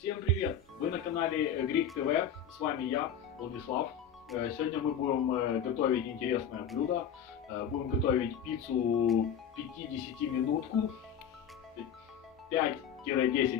Всем привет! Вы на канале Грик ТВ, с вами я, Владислав. Э, Сегодня мы будем э, готовить интересное блюдо. Э, Будем готовить пиццу 50 минутку, 5-10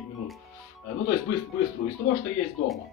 минут. Ну, то есть быс- быструю, из того, что есть дома.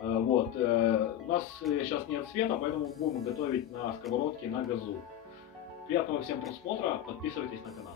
Вот. У нас сейчас нет света, поэтому будем готовить на сковородке на газу. Приятного всем просмотра, подписывайтесь на канал.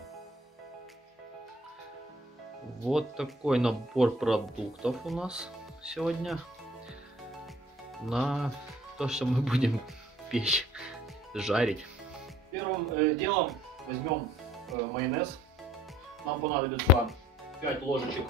Вот такой набор продуктов у нас сегодня на то, что мы будем печь, жарить. Первым э, делом возьмем э, майонез. Нам понадобится 5 ложечек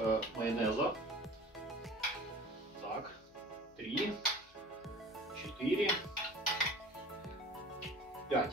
э, майонеза. Так, 3, 4, 5. Так,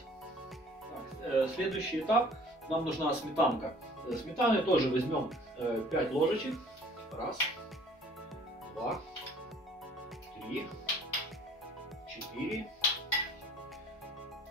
э, следующий этап. Нам нужна сметанка. Э, Сметаны тоже возьмем э, 5 ложечек. Раз, два, три, четыре,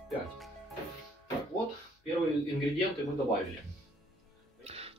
пять. Так, вот первые ингредиенты мы добавили.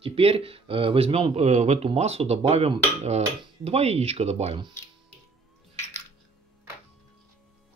Теперь э, возьмем э, в эту массу, добавим э, два яичка добавим.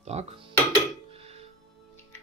Так.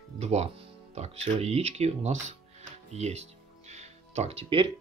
Два. Так, все, яички у нас есть. Так, теперь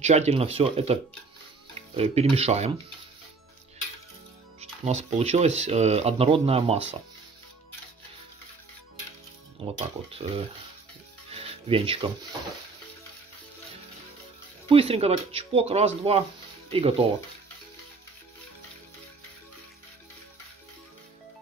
тщательно все это э, перемешаем. У нас получилась э, однородная масса. Вот так вот э, венчиком. Быстренько так чпок, раз, два и готово.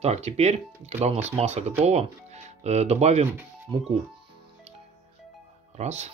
Так, теперь, когда у нас масса готова, добавим муку. Раз,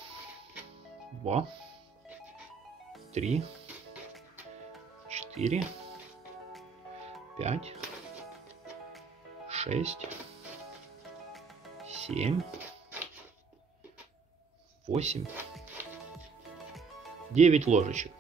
два, три, четыре, пять, шесть, семь, восемь, 9 ложечек.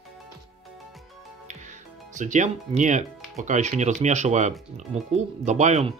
Затем, не, пока еще не размешивая муку, добавим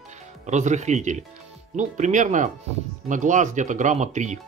разрыхлитель. Ну, примерно на глаз где-то грамма 3.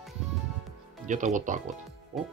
Где-то вот так вот. Вот.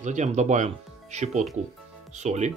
Затем добавим щепотку соли.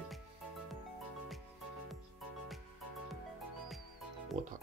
Вот так.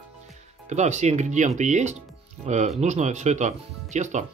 Когда все ингредиенты есть, э, нужно все это тесто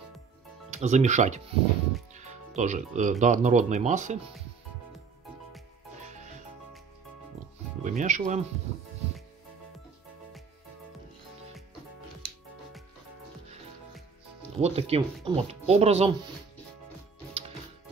замешать тоже э, до однородной массы. Вымешиваем. Вот таким вот образом.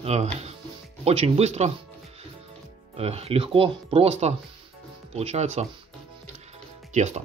Э, очень быстро, э, легко, просто получается тесто,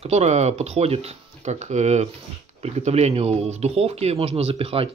которое подходит как э, к приготовлению в духовке можно запихать,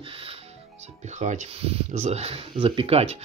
запихать, за- запекать.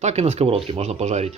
Так и на сковородке можно пожарить.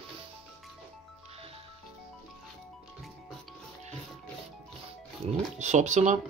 Ну, собственно,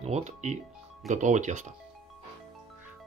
вот и готово тесто.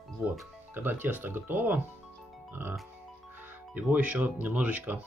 Вот, когда тесто готово, а, его еще немножечко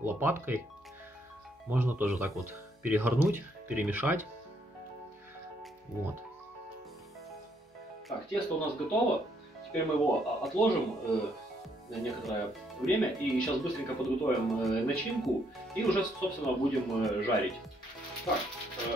лопаткой можно тоже так вот перегорнуть, перемешать. Вот. Так, тесто у нас готово. Теперь мы его а, отложим э, на некоторое время и сейчас быстренько подготовим э, начинку и уже, собственно, будем э, жарить. Так,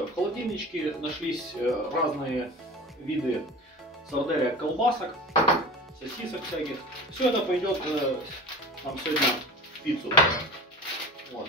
в холодильничке нашлись разные виды сарделя колбасок, сосисок всяких. Все это пойдет э, нам сегодня в пиццу. Вот.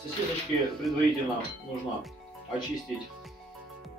Сосисочки предварительно нужно очистить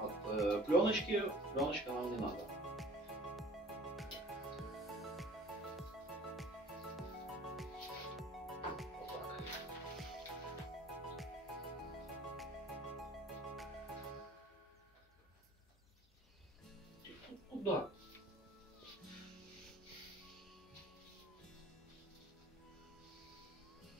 от э, пленочки. Пленочка нам не надо.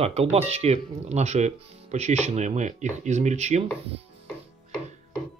Так, колбасочки наши почищенные, мы их измельчим.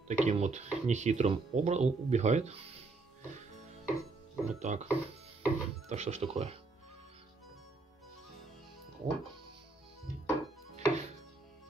Таким вот нехитрым образом убегает. Вот так. Так что ж такое? Оп.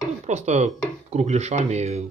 Ну, просто кругляшами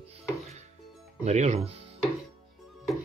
нарежем.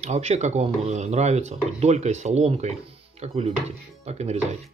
А вообще, как вам э, нравится, хоть долькой, соломкой, как вы любите, так и нарезайте.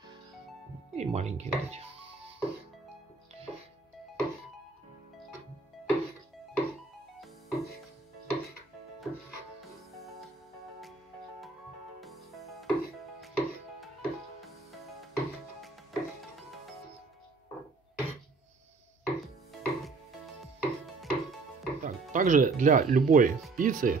Также для любой пиццы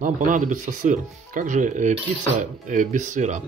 нам понадобится сыр. Как же э, пицца э, без сыра?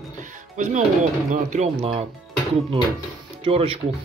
Возьмем его, натрем на крупную терочку.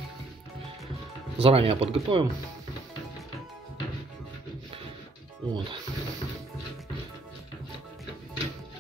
Заранее подготовим. Вот.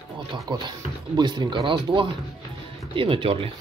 Вот так вот. Быстренько. Раз, два. И натерли.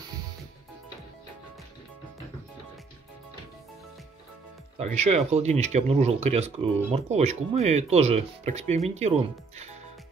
Так, еще я в холодильничке обнаружил корейскую морковочку. Мы тоже проэкспериментируем.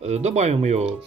Э, Добавим ее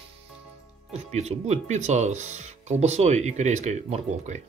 в пиццу. Будет пицца с колбасой и корейской морковкой.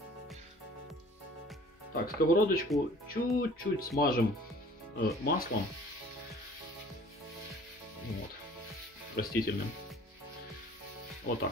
Так, сковородочку чуть-чуть смажем э, маслом. Вот. Растительным. Вот. Так,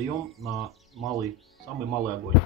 даем на малый, самый малый огонь.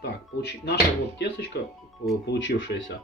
Так, получи... наша вот тесточка э, получившаяся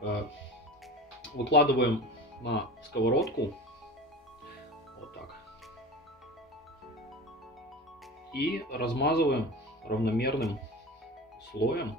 э, выкладываем на сковородку. Вот так. И размазываем равномерным слоем.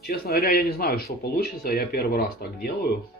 Честно говоря, я не знаю, что получится. Я первый раз так делаю.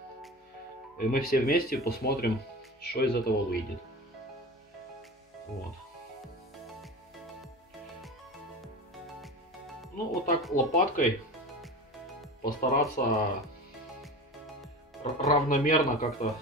И мы все вместе посмотрим, что из этого выйдет. Вот. Ну, вот так лопаткой постараться равномерно как-то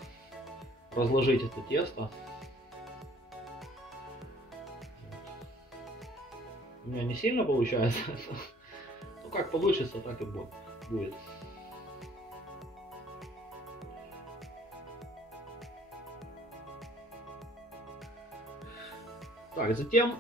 разложить это тесто. У меня не сильно получается. Ну, как получится, так и бу- будет. Так, затем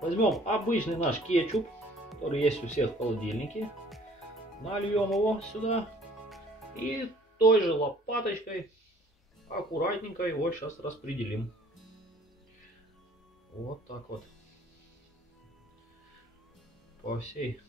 возьмем обычный наш кетчуп, который есть у всех в холодильнике. Нальем его сюда. И той же лопаточкой аккуратненько его сейчас распределим. Вот так вот. По всей,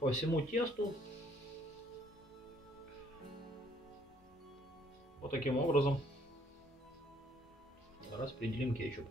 по всему тесту. Вот таким образом распределим кетчуп.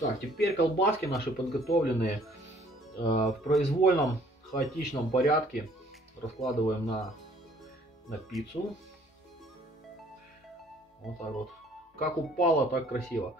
Так, теперь колбаски наши подготовленные э, в произвольном хаотичном порядке раскладываем на, на пиццу. Вот так вот. Как упало, так красиво.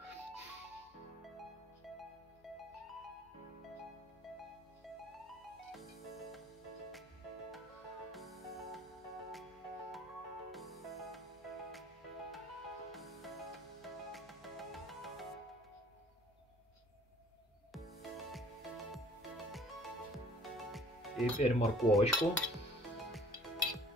Теперь морковочку.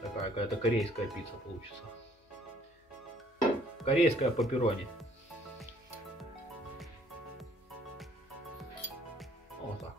Такая какая-то корейская пицца получится. Корейская пепперони. Вот так.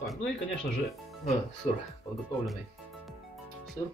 Так, ну и конечно же э, сыр, подготовленный сыр.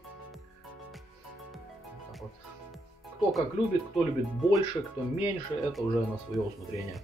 Кто как любит, кто любит больше, кто меньше, это уже на свое усмотрение.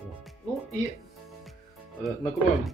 Вот. Ну и э, накроем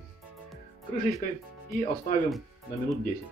крышечкой и оставим на минут 10.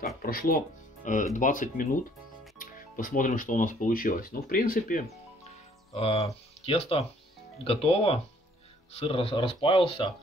Так, прошло э, 20 минут. Посмотрим, что у нас получилось. Ну, в принципе, э, тесто готово. Сыр рас- расплавился.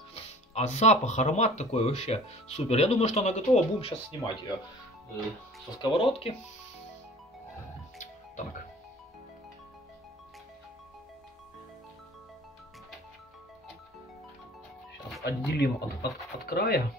А запах, аромат такой вообще супер. Я думаю, что она готова. Будем сейчас снимать ее э, со сковородки. Так. Сейчас отделим от, от, от края.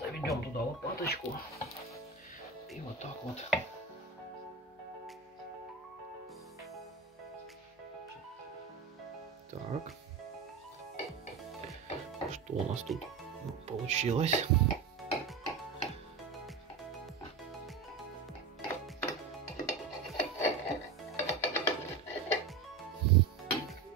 Заведем туда лопаточку. И вот так вот. Так. Что у нас тут получилось?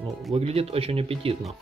Ну, выглядит очень аппетитно.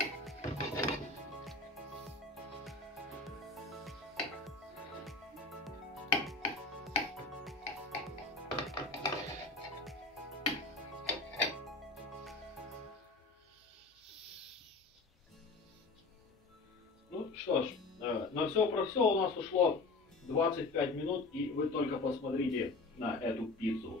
Что ж, э, на все про все у нас ушло 25 минут, и вы только посмотрите на эту пиццу.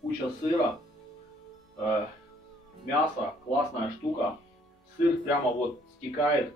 Куча сыра, э, мясо, классная штука. Сыр прямо вот стекает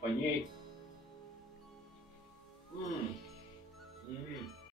по ней. М, м.